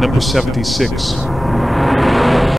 Number 76.